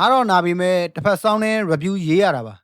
အားတော့နာပေမဲ့တစ်ဖက်ဆောင်တဲ့ review ရေးရတာပါ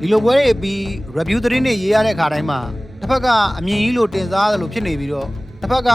ဒီလိုပွဲတွေပြီး review သတင်းတွေရေးရတဲ့ခါတိုင်းမှာတစ်ဖက်ကအမြင်ကြီးလို့တင်စားတယ်လို့ဖြစ်နေပြီးတော့တစ်ဖက်က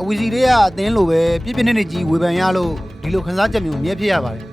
အဝီစီတွေကအသင်းလိုပဲပြည့်ပြည့်နေနေကြီးဝေဖန်ရလို့ဒီလိုခန်းစားချက်မျိုးမြဲဖြစ်ရပါတယ်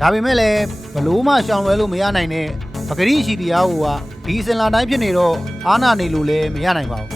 ဒါပေမဲ့လည်းဘလို့မှရှောင်လွဲလို့မရနိုင်တဲ့ပဂရိရှိတရားဟိုကဒီအစင်လာတိုင်းဖြစ်နေတော့အားနာနေလို့လည်းမရနိုင်ပါဘူး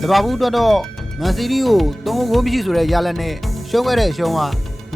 လီဗာပူးအတွက်တော့မန်စီးတီးကို၃ဂိုးမရှိဆိုတဲ့ရလဒ်နဲ့ရှုံးခဲ့တဲ့ရှုံးက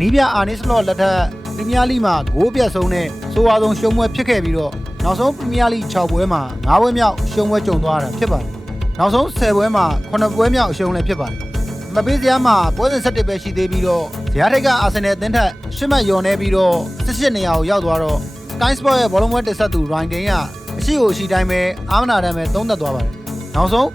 နီးပြအာနီစလော့လက်ထက်ပရီးမီးယားလိမှာဂိုးပြတ်ဆုံးနဲ့ဆိုဝါဆုံးရှုံးပွဲဖြစ်ခဲ့ပြီးတော့နောက်ဆုံးပရီးမီးယားလိ6ပွဲမှာ9ပွဲမြောက်ရှုံးပွဲကြုံသွားတာဖြစ်ပါတယ်။နောက်ဆုံး10ပွဲမှာ9ပွဲမြောက်ရှုံးလည်းဖြစ်ပါတယ်။မပေးစရာမှာပွဲစဉ်7ပဲရှိသေးပြီးတော့ဇယားထိတ်ကအာဆင်နယ်အသင်းထက်ရှစ်မှတ်ယုံနေပြီးတော့18နေရာကိုရောက်သွားတော့ Sky Sport ရဲ့ဘောလုံးပွဲတက်ဆက်သူ Ryan Dane ကအရှိကိုအရှိတိုင်းပဲအာမနာတမ်းပဲသုံးသက်သွားပါတယ်။နောက်ဆုံး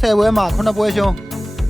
10ပွဲမှာ9ပွဲရှုံး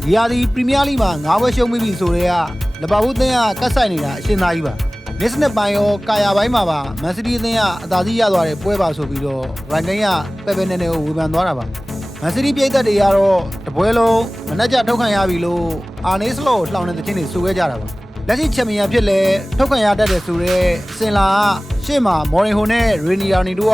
ဒီယာဒီပရီးမီးယားလိမှာ9ပွဲရှုံးပြီးပြီဆိုတော့က လပါဘူးအသင်းကကတ်ဆိုင်နေတာအရှင်းသားကြီးပါ။နစ်စနစ်ပိုင်းရောကာယာပိုင်းမှာပါမန်စီးတီးအသင်းကအသာစီးရသွားတဲ့ပွဲပါဆိုပြီးတော့ရိုင်ကိန်းကပဲပဲနေနေကိုဝေဖန်သွားတာပါ။မန်စီးတီးပြည်သက်တွေကတော့တပွဲလုံးမနှက်ကြထုတ်ခံရပြီလို့အာနေစလော့ကိုလှောင်တဲ့ချင်းတွေဆိုခဲ့ကြတာပါ။လက်ရှိချန်ပီယံဖြစ်လဲထုတ်ခံရတတ်တယ်ဆိုတော့စင်လာကရှေ့မှာမော်ရင်ဟိုနဲ့ရီနီယာနီတို့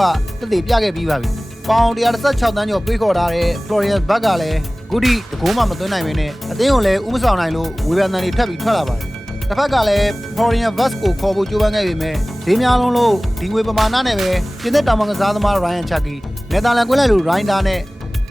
ကတက်တည်ပြခဲ့ပြီးပါပြီ။ပေါင်116တန်းကျော်တွေးခေါ်ထားတဲ့ Florian Bak ကလည်း ဂူဒီတကိုးမှမသွင်းနိုင်မင်းနဲ့အသင်းကိုလည်းဥမဆောင်နိုင်လို့ဝေဖန်တန်တွေထပ်ပြီးထွက်လာပါတယ်။တစ်ဖက်ကလည်း Florian Vaz ကိုခေါ်ဖို့ကြိုးပမ်းခဲ့ပေမဲ့ဈေးများလုံးလို့ဒီငွေပမာဏနဲ့ပဲပြင်သစ်တောင်ပန်ကစားသမား Ryan Chucky နယ်သာလန်ကွင်းလိုက်လူ Ryder နဲ့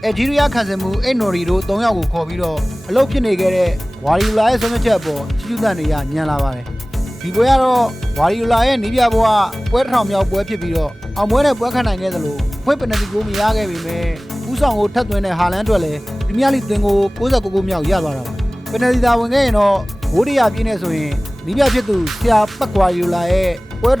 အယ်ဂျီးရီးယားခံစင်မှုအိတ်နော်ရီတို့၃ယောက်ကိုခေါ်ပြီးတော့အလုပ်ဖြစ်နေခဲ့တဲ့ဝါရီယူလာရဲ့ဆုံးဖြတ်ချက်အပေါ်ချီးကျူးသံတွေကညံလာပါတယ်။ဒီပွဲကတော့ဝါရီယူလာရဲ့နီးပြဘွားပွဲတစ်ထောင်မြောက်ပွဲဖြစ်ပြီးတော့အောင်ပွဲနဲ့ပွဲခံနိုင်ခဲ့သလိုပွဲပနတီကိုမရခဲ့ပေမဲ့ ဦးဆောင်ကိုထပ်သွင်းတဲ့ဟာလန်အတွက်လည်းပရီးမီးယားလိသွင်းကို69ကိုမြောက်ရသွားတာပါပနတီသာဝင်ခဲ့ရင်တော့ဘိုးတရာပြည့်နေဆိုရင်နီးပြဖြစ်သူဆရာပတ်ကွာယူလာရဲ့ပွဲတစ်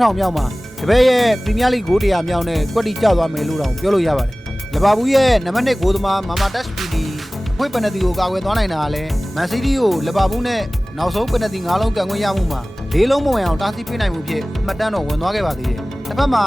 ထောင်မြောက်မှာတပည့်ရဲ့ပရီးမီးယားလိဂိုးတရာမြောက်နဲ့ကွက်တီကျသွားမယ်လို့တောင်ပြောလို့ရပါတယ်လီဗာပူးရဲ့နံပါတ်1ဂိုးသမားမာမာတက်စ်ပီဒီဖွင့်ပနတီကိုကာကွယ်သွားနိုင်တာကလည်းမန်စီးတီးကိုလီဗာပူးနဲ့နောက်ဆုံးပနတီ9လုံးကန်ခွင့်ရမှုမှာလေးလုံးမဝင်အောင်တားဆီးပေးနိုင်မှုဖြစ်မှတ်တမ်းတော့ဝင်သွားခဲ့ပါသေးတယ်။တစ်ဖက်မှာ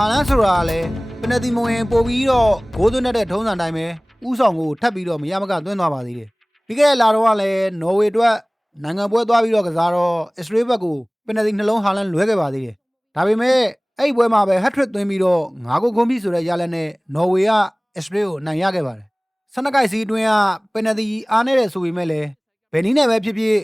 ဟာလန်ဆိုတာကလည်းပနတီမဝင်ပို့ပြီးတော့ဂိုးသွင်းတတ်တဲ့ထုံးစံတိုင်းပဲဥဆောင်ကိုထပ်ပြီးတော့မရမကသွင်းသွားပါသေးတယ်။ပြီးခဲ့တဲ့လာတော့ကလည်းနော်ဝေအတွက်နိုင်ငံပွဲသွားပြီးတော့ကစားတော့အစ္စရေးဘက်ကိုပနတီနှလုံးဟာလန်လွဲခဲ့ပါသေးတယ်။ဒါပေမဲ့အဲ့ဒီပွဲမှာပဲဟက်ထရစ်သွင်းပြီးတော့ငါးကိုဂုံးပြီးဆိုတဲ့ရလက်နဲ့နော်ဝေကအစ္စရေးကိုအနိုင်ရခဲ့ပါတယ်။ဆနကိုက်စီအတွင်းကပနတီအားနေတဲ့ဆိုပေမဲ့လည်းဘယ်နည်းနဲ့ပဲဖြစ်ဖြစ်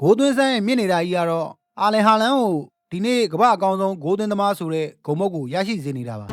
ဂိုးသွင်းဆန်းမြင့်နေတာကြီးကတော့အာလင်ဟာလန်ကို ဒီနေ့ကမ္ဘာအကောင်းဆုံးဂိုးသွင်းသမားဆိုတဲ့ဂုံမုတ်ကိုရရှိစေနေတာပါ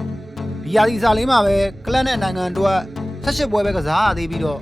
ဒီယာဒီစာလေးမှာပဲကလပ်နဲ့နိုင်ငံအတွက်18ပွဲပဲကစားရသေးပြီးတော့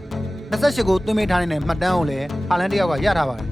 28ကိုသွင်းပေးထားနေတဲ့မှတ်တမ်းကိုလည်းဟာလန်တယောက်ကရထားပါတယ်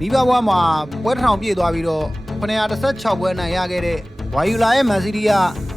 ဒီဘဘွားမှာပွဲတစ်ထောင်ပြည့်သွားပြီးတော့916ပွဲနိုင်ရခဲ့တဲ့ဝါယူလာရဲ့မန်စီးတီးက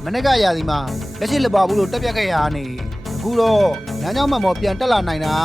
မနက်ကရာသီမှာလက်ရှိလပါဘူးလို့တက်ပြတ်ခဲ့ရတာနေအခုတော့လမ်းကြောင်းမှမော်ပြန်တက်လာနိုင်တာ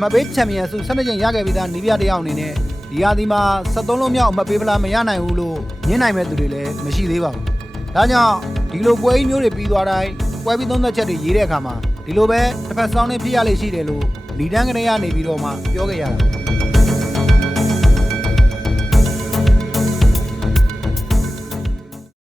မဘေးချန်ပီယံဆု12ကြိမ်ရခဲ့ပြီးသားနေပြတယောက်အနေနဲ့ ဒီရာသီမှာ73လုံးမြောက်အမပေးပလားမရနိုင်ဘူးလို့ညင်းနိုင်မဲ့သူတွေလည်းမရှိသေးပါဘူး။ဒါကြောင့်ဒီလိုပွဲကြီးမျိုးတွေပြီးသွားတိုင်းပွဲပြီးသုံးသက်ချက်တွေရေးတဲ့အခါမှာဒီလိုပဲတစ်ဖက်စောင်းနေဖြစ်ရလိမ့်ရှိတယ်လို့လီဒန်းကနေရနေပြီးတော့မှပြောခဲ့ရတာ